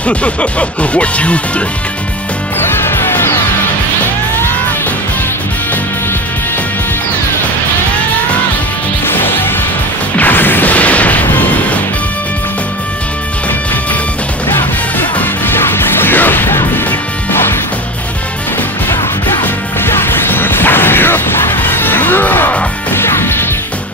what do you think?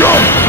You're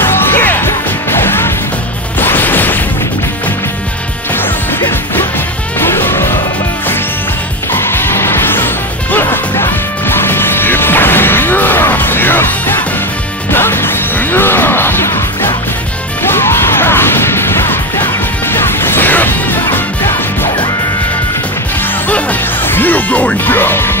going down!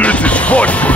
This is fun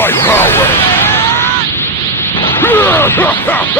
my power!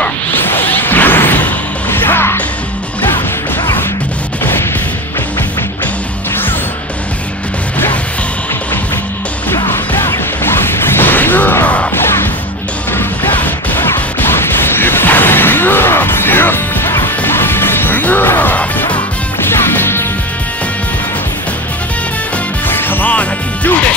Come